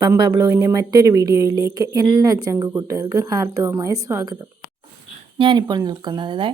പമ്പ ബ്ലോഗിന്റെ മറ്റൊരു വീഡിയോയിലേക്ക് എല്ലാ ചങ്കുകൂട്ടുകാർക്കും ഹാർദവമായ സ്വാഗതം. ഞാനിപ്പോൾ നിൽക്കുന്നത്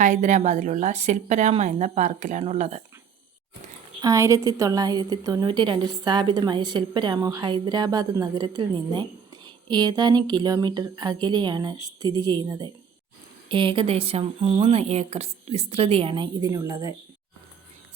ഹൈദരാബാദിലുള്ള ശില്പരാമ എന്ന പാർക്കിലാണുള്ളത്. ആയിരത്തി തൊള്ളായിരത്തി തൊണ്ണൂറ്റി രണ്ടിൽ സ്ഥാപിതമായ ശില്പരാമം ഹൈദരാബാദ് നഗരത്തിൽ നിന്ന് ഏതാനും കിലോമീറ്റർ അകലെയാണ് സ്ഥിതി ചെയ്യുന്നത്. ഏകദേശം മൂന്ന് ഏക്കർ വിസ്തൃതിയാണ് ഇതിനുള്ളത്.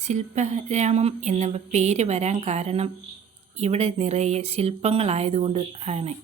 ശില്പരാമം എന്ന പേര് വരാൻ കാരണം ഇവിടെ നിറയെ ശില്പങ്ങളായതുകൊണ്ട് ആണ്.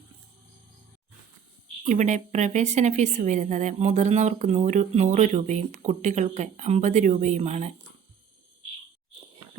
ഇവിടെ പ്രവേശന ഫീസ് വരുന്നത് മുതിർന്നവർക്ക് നൂറ് നൂറ് രൂപയും കുട്ടികൾക്ക് അമ്പത് രൂപയുമാണ്.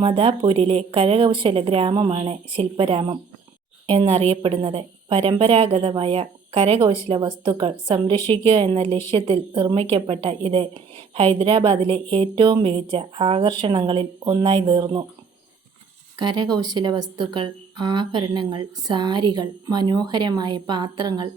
മദാപൂരിലെ കരകൗശല ഗ്രാമമാണ് ശില്പരാമം എന്നറിയപ്പെടുന്നത്. പരമ്പരാഗതമായ കരകൗശല വസ്തുക്കൾ സംരക്ഷിക്കുക എന്ന ലക്ഷ്യത്തിൽ നിർമ്മിക്കപ്പെട്ട ഇത് ഹൈദരാബാദിലെ ഏറ്റവും മികച്ച ആകർഷണങ്ങളിൽ ഒന്നായി തീർന്നു. കരകൗശല വസ്തുക്കൾ ആഭരണങ്ങൾ സാരികൾ മനോഹരമായ പാത്രങ്ങൾ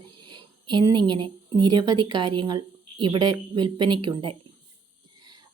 എന്നിങ്ങനെ നിരവധി കാര്യങ്ങൾ ഇവിടെ വിൽപ്പനയ്ക്കുണ്ട്.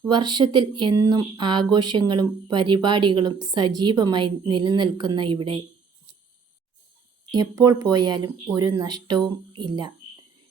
വർഷത്തിൽ എന്നും ആഘോഷങ്ങളും പരിപാടികളും സജീവമായി നിലനിൽക്കുന്ന ഇവിടെ എപ്പോൾ പോയാലും ഒരു നഷ്ടവും ഇല്ല.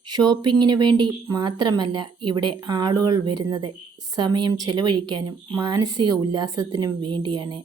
ഷോപ്പിങ്ങിന് വേണ്ടി മാത്രമല്ല ഇവിടെ ആളുകൾ വരുന്നത്. സമയം ചെലവഴിക്കാനും മാനസിക ഉല്ലാസത്തിനും വേണ്ടിയാണ്.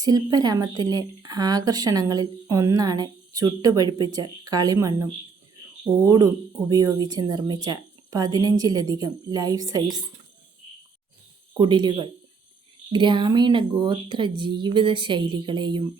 ശില്പരാമത്തിലെ ആകർഷണങ്ങളിൽ ഒന്നാണ് ചുട്ടുപഴുപ്പിച്ച കളിമണ്ണും ഓടും ഉപയോഗിച്ച് നിർമ്മിച്ച പതിനഞ്ചിലധികം ലൈഫ് സൈസ് കുടിലുകൾ. ഗ്രാമീണ ഗോത്ര ജീവിത ശൈലികളെയും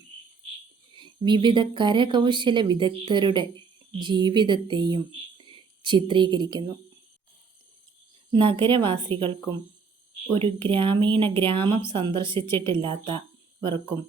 വിവിധ കരകൗശല വിദഗ്ധരുടെ ജീവിതത്തെയും ചിത്രീകരിക്കുന്നു. നഗരവാസികൾക്കും ഒരു ഗ്രാമീണ ഗ്രാമം സന്ദർശിച്ചിട്ടില്ലാത്ത വർക്കും.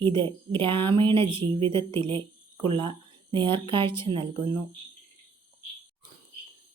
ഇത് ഗ്രാമീണ ജീവിതത്തിലേക്കുള്ള നേർക്കാഴ്ച നൽകുന്നു.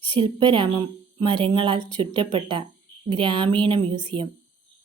ശില്പരാമം മരങ്ങളാൽ ചുറ്റപ്പെട്ട ഗ്രാമീണ മ്യൂസിയം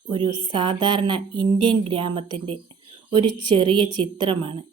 ഒരു സാധാരണ ഇന്ത്യൻ ഗ്രാമത്തിന്റെ ഒരു ചെറിയ ചിത്രമാണ്.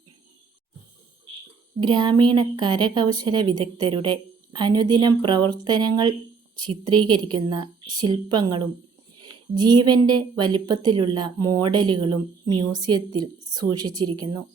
ഗ്രാമീണ കരകൗശല വിദഗ്ധരുടെ അനുദിനം പ്രവർത്തനങ്ങൾ ചിത്രീകരിക്കുന്ന ശില്പങ്ങളും ജീവന്റെ വലിപ്പത്തിലുള്ള മോഡലുകളും മ്യൂസിയത്തിൽ സൂക്ഷിച്ചിരിക്കുന്നു.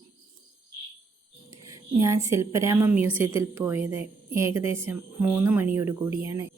ഞാൻ ശില്പരാമ മ്യൂസിയത്തിൽ പോയത് ഏകദേശം മൂന്ന് മണിയോട് കൂടിയാണ്.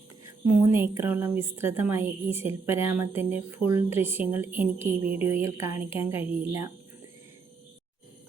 മൂന്ന് ഏക്കറോളം വിസ്തൃതമായ ഈ ശില്പരാമത്തിന്റെ ഫുൾ ദൃശ്യങ്ങൾ എനിക്ക് ഈ വീഡിയോയിൽ കാണിക്കാൻ കഴിയില്ല.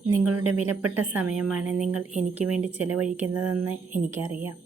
നിങ്ങളുടെ വിലപ്പെട്ട സമയമാണ് നിങ്ങൾ എനിക്ക് വേണ്ടി ചെലവഴിക്കുന്നതെന്ന് എനിക്കറിയാം.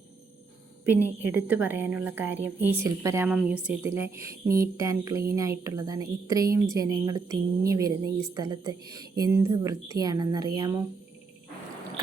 പിന്നെ എടുത്തു പറയാനുള്ള കാര്യം ഈ ശില്പരാമ മ്യൂസിയത്തിലെ നീറ്റ് ആൻഡ് ക്ലീൻ ആയിട്ടുള്ളതാണ്. ഇത്രയും ജനങ്ങൾ തിങ്ങി വരുന്ന ഈ സ്ഥലത്ത് എന്ത് വൃത്തിയാണെന്നറിയാമോ?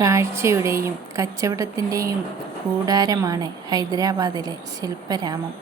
കാഴ്ചയുടെയും കച്ചവടത്തിന്റെയും കൂടാരമാണ് ഹൈദരാബാദിലെ ശില്പരാമം.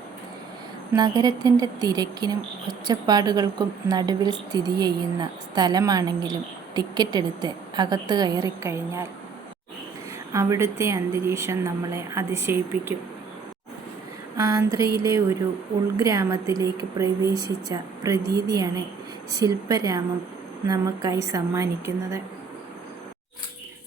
നഗരത്തിന്റെ തിരക്കിനും ഒച്ചപ്പാടുകൾക്കും നടുവിൽ സ്ഥിതി ചെയ്യുന്ന സ്ഥലമാണെങ്കിലും ടിക്കറ്റ് എടുത്ത് അകത്ത് കയറിക്കഴിഞ്ഞാൽ അവിടുത്തെ അന്തരീക്ഷം നമ്മളെ അതിശയിപ്പിക്കും. ആന്ധ്രയിലെ ഒരു ഉൾഗ്രാമത്തിലേക്ക് പ്രവേശിച്ച പ്രതീതിയാണ് ശില്പരാമം നമുക്കായി സമ്മാനിക്കുന്നത്.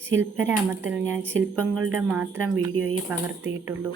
ശില്പരാമത്തിൽ ഞാൻ ശില്പങ്ങളുടെ മാത്രം വീഡിയോയെ പകർത്തിയിട്ടുള്ളൂ.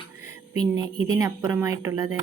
പിന്നെ ഇതിനപ്പുറമായിട്ടുള്ളത്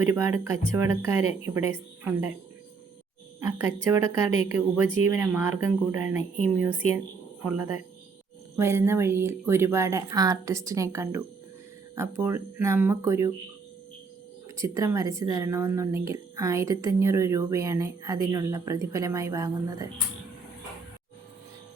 ഒരുപാട് കച്ചവടക്കാർ ഇവിടെ ഉണ്ട്. ആ കച്ചവടക്കാരുടെയൊക്കെ ഉപജീവന മാർഗം കൂടാണ് ഈ മ്യൂസിയം ഉള്ളത്. വരുന്ന വഴിയിൽ ഒരുപാട് ആർട്ടിസ്റ്റിനെ കണ്ടു. അപ്പോൾ നമുക്കൊരു ചിത്രം വരച്ചു തരണമെന്നുണ്ടെങ്കിൽ ആയിരത്തഞ്ഞൂറ് രൂപയാണ് അതിനുള്ള പ്രതിഫലമായി വാങ്ങുന്നത്.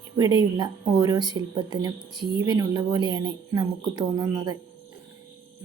ഇവിടെയുള്ള ഓരോ ശില്പത്തിനും ജീവനുള്ള പോലെയാണ് നമുക്ക് തോന്നുന്നത്.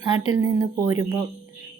നാട്ടിൽ നിന്ന് പോരുമ്പോൾ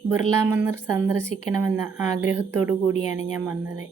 ബിർള മന്ദിർ സന്ദർശിക്കണമെന്ന ആഗ്രഹത്തോടു കൂടിയാണ് ഞാൻ വന്നത്.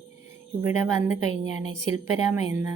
ഇവിടെ വന്നു കഴിഞ്ഞാണ് ശില്പരാമ എന്ന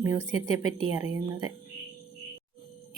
മ്യൂസിയത്തെ പറ്റി അറിയുന്നത്.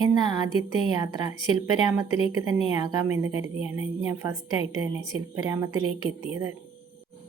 എന്ന ആദ്യത്തെ യാത്ര ശില്പരാമത്തിലേക്ക് തന്നെയാകാമെന്ന് കരുതിയാണ് ഞാൻ ഫസ്റ്റായിട്ട് തന്നെ ശില്പരാമത്തിലേക്ക് എത്തിയത്.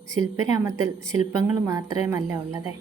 ശില്പരാമത്തിൽ ശില്പങ്ങൾ മാത്രമല്ല ഉള്ളത്.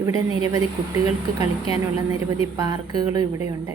ഇവിടെ നിരവധി കുട്ടികൾക്ക് കളിക്കാനുള്ള നിരവധി പാർക്കുകളും ഇവിടെയുണ്ട്.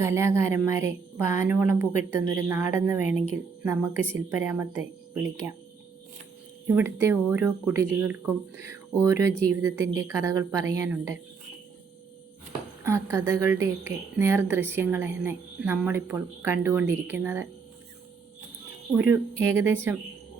കലാകാരന്മാരെ വാനോളം പുകഴ്ത്തുന്നൊരു നാടെന്ന് വേണമെങ്കിൽ നമുക്ക് ശില്പരാമത്തെ വിളിക്കാം. ഇവിടുത്തെ ഓരോ കുടിലുകൾക്കും ഓരോ ജീവിതത്തിന്റെ കഥകൾ പറയാനുണ്ട്. ആ കഥകളുടെയൊക്കെ നേർദൃശ്യങ്ങളാണ് നമ്മളിപ്പോൾ കണ്ടുകൊണ്ടിരിക്കുന്നത്. ഒരു ഏകദേശം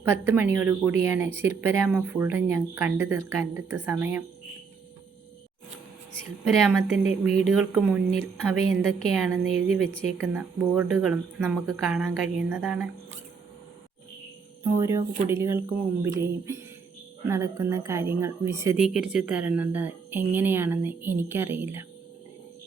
പത്ത് മണിയോടുകൂടിയാണ് ശില്പരാമ ഫുള്ളും ഞാൻ കണ്ടു തീർക്കാൻ എടുത്ത സമയം. ശില്പരാമത്തിന്റെ വീടുകൾക്ക് മുന്നിൽ അവ എന്തൊക്കെയാണെന്ന് എഴുതി വച്ചേക്കുന്ന ബോർഡുകളും നമുക്ക് കാണാൻ കഴിയുന്നതാണ്. ഓരോ കുടിലുകൾക്ക് മുമ്പിലെയും നടക്കുന്ന കാര്യങ്ങൾ വിശദീകരിച്ച് തരുന്നത് എങ്ങനെയാണെന്ന് എനിക്കറിയില്ല.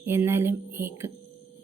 എന്നാലും ഈ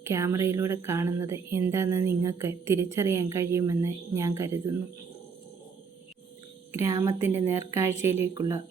ക്യാമറയിലൂടെ കാണുന്നത് എന്താണെന്ന് നിങ്ങൾക്ക് തിരിച്ചറിയാൻ കഴിയുമെന്ന് ഞാൻ കരുതുന്നു. ഗ്രാമത്തിന്റെ നേർക്കാഴ്ചയിലേക്കുള്ള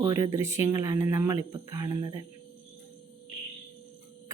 ഓരോ ദൃശ്യങ്ങളാണ് നമ്മളിപ്പോൾ കാണുന്നത്.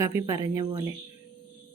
കവി പറഞ്ഞ പോലെ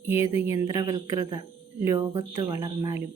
ഏത് യന്ത്രവൽകൃത ലോകത്ത് വളർന്നാലും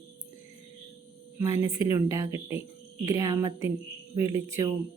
മനസ്സിലുണ്ടാകട്ടെ ഗ്രാമത്തിൻ വെളിച്ചവും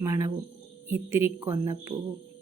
മണവും ഇത്തിരി കൊന്നപ്പൂവും.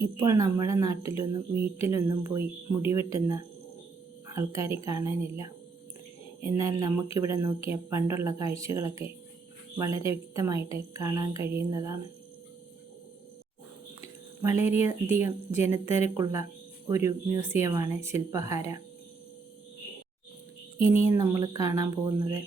ഇപ്പോൾ നമ്മുടെ നാട്ടിലൊന്നും വീട്ടിലൊന്നും പോയി മുടി വെട്ടുന്ന ആൾക്കാരെ കാണാനില്ല. എന്നാൽ നമുക്കിവിടെ നോക്കിയ പണ്ടുള്ള കാഴ്ചകളൊക്കെ വളരെ വ്യക്തമായിട്ട് കാണാൻ കഴിയുന്നതാണ്. വളരെയധികം ജനത്തിരക്കുള്ള ഒരു മ്യൂസിയമാണ് ശില്പഹാര. ഇനിയും നമ്മൾ കാണാൻ പോകുന്നത്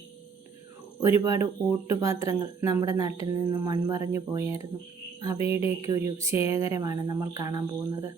ഒരുപാട് ഓട്ടുപാത്രങ്ങൾ നമ്മുടെ നാട്ടിൽ നിന്ന് മൺമറഞ്ഞു പോയായിരുന്നു. അവയുടെയൊക്കെ ഒരു ശേഖരമാണ് നമ്മൾ കാണാൻ പോകുന്നത്.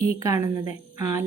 ഈ കാണുന്നത് ആൽ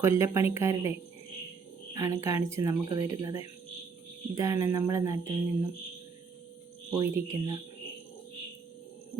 കൊല്ലപ്പണിക്കാരുടെ ആണ് കാണിച്ച് നമുക്ക് തരുന്നത്. ഇതാണ് നമ്മുടെ നാട്ടിൽ നിന്നും പോയിരിക്കുന്ന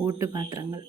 ഊട്ടുപാത്രങ്ങൾ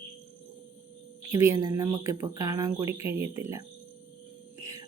ഇവയൊന്നും നമുക്കിപ്പോൾ കാണാൻ കൂടി കഴിയത്തില്ല.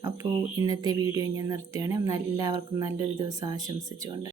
അപ്പോൾ ഇന്നത്തെ വീഡിയോ ഞാൻ നിർത്തുകയാണ്. എല്ലാവർക്കും നല്ലൊരു ദിവസം ആശംസിച്ചുകൊണ്ട്.